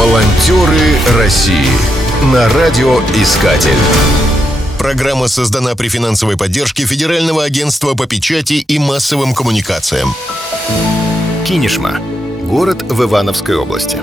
Волонтеры России на радиоискатель. Программа создана при финансовой поддержке Федерального агентства по печати и массовым коммуникациям. Кинешма – город в Ивановской области.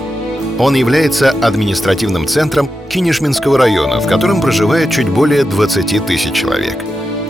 Он является административным центром Кинешминского района, в котором проживает чуть более 20 тысяч человек.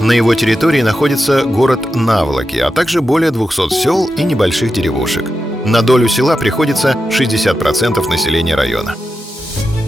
На его территории находится город Наволоки, а также более 200 сел и небольших деревушек. На долю села приходится 60% населения района.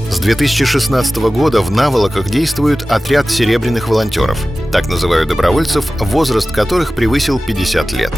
С 2016 года в Наволоках действует отряд серебряных волонтеров. Так называют добровольцев, возраст которых превысил 50 лет.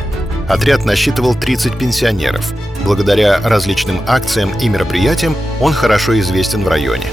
Отряд насчитывал 30 пенсионеров. Благодаря различным акциям и мероприятиям он хорошо известен в районе.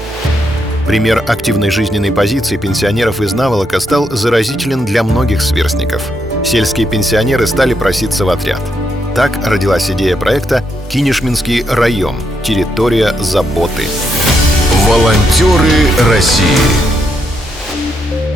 Пример активной жизненной позиции пенсионеров из Наволока стал заразителен для многих сверстников. Сельские пенсионеры стали проситься в отряд. Так родилась идея проекта «Кинешминский район. Территория заботы». Волонтеры России.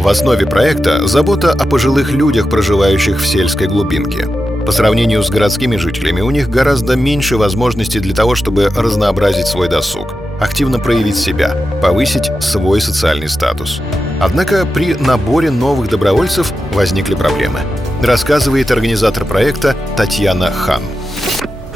В основе проекта забота о пожилых людях, проживающих в сельской глубинке. По сравнению с городскими жителями, у них гораздо меньше возможностей для того, чтобы разнообразить свой досуг, активно проявить себя, повысить свой социальный статус. Однако при наборе новых добровольцев возникли проблемы. Рассказывает организатор проекта Татьяна Хан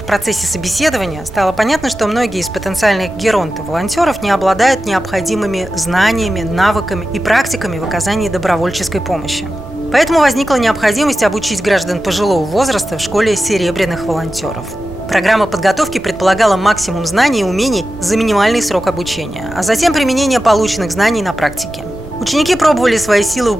процессе собеседования стало понятно, что многие из потенциальных геронтов-волонтеров не обладают необходимыми знаниями, навыками и практиками в оказании добровольческой помощи. Поэтому возникла необходимость обучить граждан пожилого возраста в школе серебряных волонтеров. Программа подготовки предполагала максимум знаний и умений за минимальный срок обучения, а затем применение полученных знаний на практике – Ученики пробовали свои силы в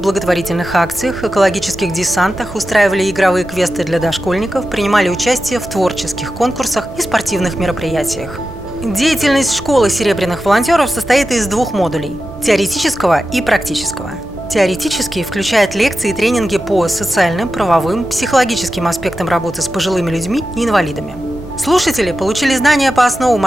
благотворительных акциях, экологических десантах, устраивали игровые квесты для дошкольников, принимали участие в творческих конкурсах и спортивных мероприятиях. Деятельность школы серебряных волонтеров состоит из двух модулей – теоретического и практического. Теоретический включает лекции и тренинги по социальным, правовым, психологическим аспектам работы с пожилыми людьми и инвалидами. Слушатели получили знания по основам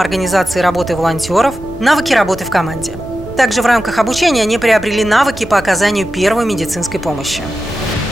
организации работы волонтеров, навыки работы в команде – также в рамках обучения они приобрели навыки по оказанию первой медицинской помощи.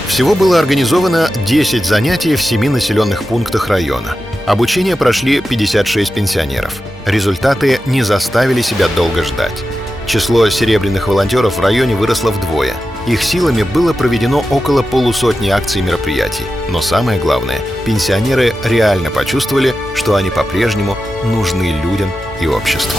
Всего было организовано 10 занятий в 7 населенных пунктах района. Обучение прошли 56 пенсионеров. Результаты не заставили себя долго ждать. Число серебряных волонтеров в районе выросло вдвое. Их силами было проведено около полусотни акций и мероприятий. Но самое главное, пенсионеры реально почувствовали, что они по-прежнему нужны людям и обществу.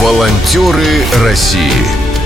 Волонтеры России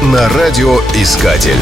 на радиоискатель.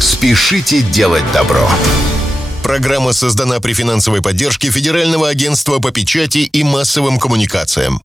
Спешите делать добро. Программа создана при финансовой поддержке Федерального агентства по печати и массовым коммуникациям.